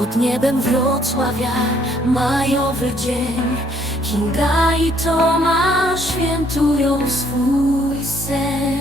Pod niebem Wrocławia majowy dzień. Kinga i Tomasz świętują swój sen.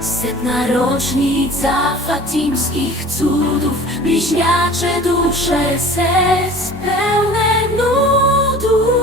Setna rocznica fatimskich cudów. Bliźniacze dusze serc pełne nudów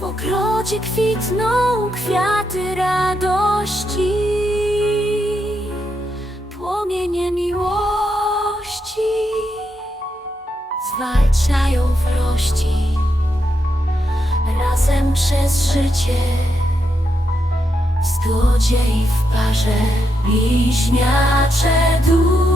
W ogrodzie kwitną kwiaty radości miłości Zwalczają wrości Razem przez życie w zgodzie i w parze bliźniacze dusze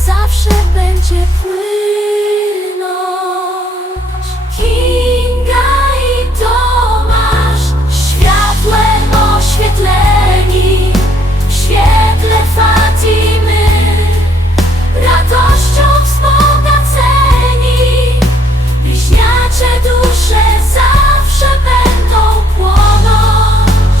Bliźniacze dusze zawsze będą płonąć.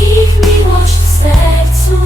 Ich miłość w sercu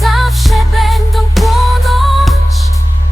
Zawsze będą płonąć.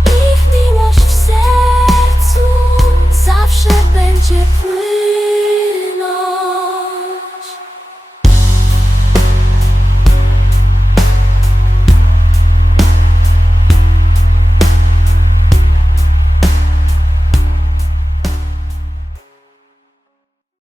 Ich miłość w sercu Zawsze będzie